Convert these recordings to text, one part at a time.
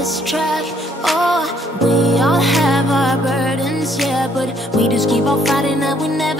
this track. Oh, we all have our burdens, yeah, but we just keep on fighting that we never.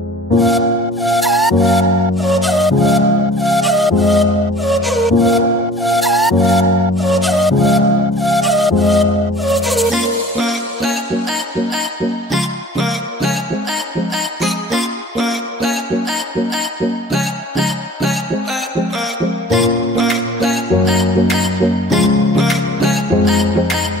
Thank you.